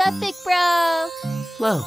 up, big bro? Hello.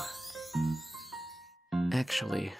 Actually,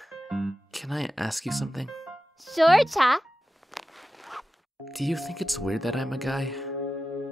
can I ask you something? Sure, cha. Do you think it's weird that I'm a guy?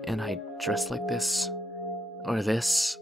And I dress like this? Or this?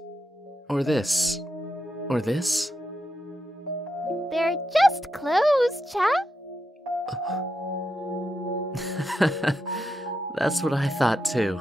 Or this? Or this? They're just clothes, cha. That's what I thought too.